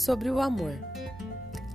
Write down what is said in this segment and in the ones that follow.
sobre o amor.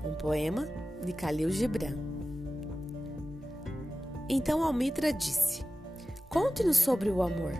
Um poema de Khalil Gibran. Então Almitra disse: Conte-nos sobre o amor.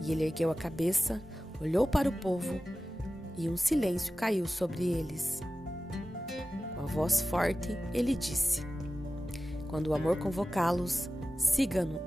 E ele ergueu a cabeça, olhou para o povo e um silêncio caiu sobre eles. Com a voz forte, ele disse: Quando o amor convocá-los, siga-no,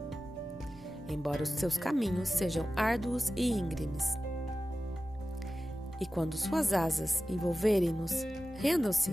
embora os seus caminhos sejam árduos e íngremes. E quando suas asas envolverem-nos, rendam-se,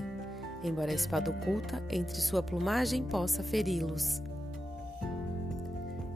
embora a espada oculta entre sua plumagem possa feri-los.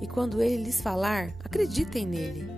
E quando ele lhes falar, acreditem nele,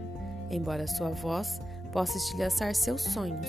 embora sua voz possa estilhaçar seus sonhos,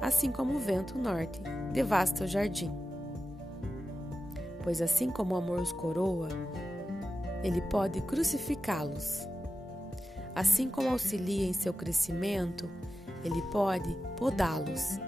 assim como o vento norte devasta o jardim. Pois assim como o amor os coroa, ele pode crucificá-los. Assim como auxilia em seu crescimento, ele pode podá-los.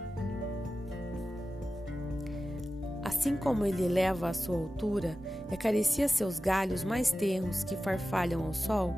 Assim como ele eleva a sua altura e acaricia seus galhos mais tenros que farfalham ao sol,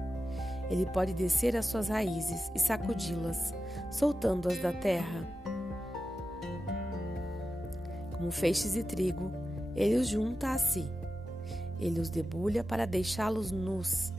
ele pode descer às suas raízes e sacudi-las, soltando-as da terra. Como feixes de trigo, ele os junta a si. Ele os debulha para deixá-los nus.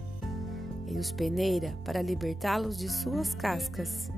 Ele os peneira para libertá-los de suas cascas.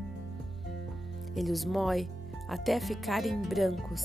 Ele os moe até ficarem brancos.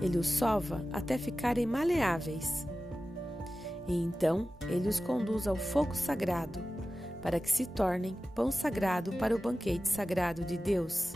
Ele os sova até ficarem maleáveis. E então ele os conduz ao fogo sagrado, para que se tornem pão sagrado para o banquete sagrado de Deus.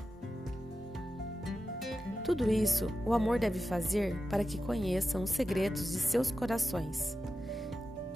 Tudo isso o amor deve fazer para que conheçam os segredos de seus corações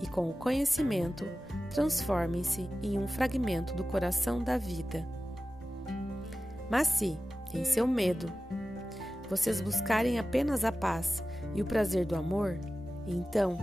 e, com o conhecimento, transformem-se em um fragmento do coração da vida. Mas se, em seu medo, vocês buscarem apenas a paz e o prazer do amor, então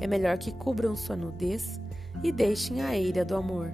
é melhor que cubram sua nudez e deixem a eira do amor.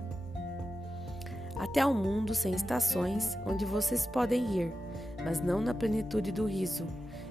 Até ao mundo sem estações, onde vocês podem rir, mas não na plenitude do riso,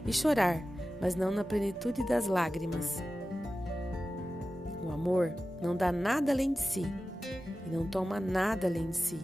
e chorar, mas não na plenitude das lágrimas. O amor não dá nada além de si e não toma nada além de si.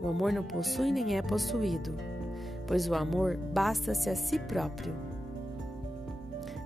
O amor não possui nem é possuído, pois o amor basta-se a si próprio.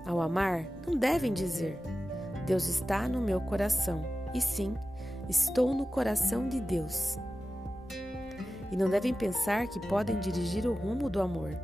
Ao amar, não devem dizer: Deus está no meu coração, e sim, estou no coração de Deus. E não devem pensar que podem dirigir o rumo do amor,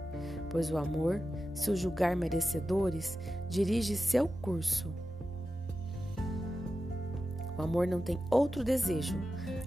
pois o amor, se o julgar merecedores, dirige seu curso. O amor não tem outro desejo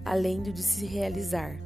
além do de se realizar,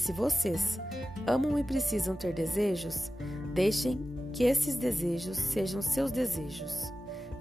se vocês amam e precisam ter desejos, deixem que esses desejos sejam seus desejos.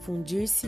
Fundir-se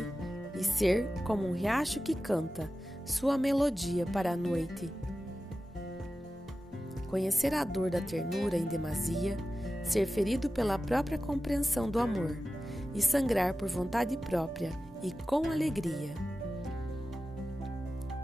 e ser como um riacho que canta sua melodia para a noite. Conhecer a dor da ternura em demasia, ser ferido pela própria compreensão do amor e sangrar por vontade própria e com alegria.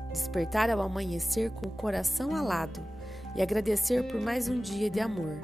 Despertar ao amanhecer com o coração alado e agradecer por mais um dia de amor,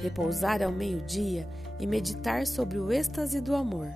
repousar ao meio-dia e meditar sobre o êxtase do amor.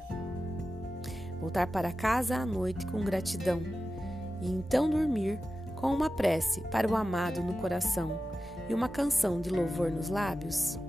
Voltar para casa à noite com gratidão e então dormir com uma prece para o amado no coração e uma canção de louvor nos lábios.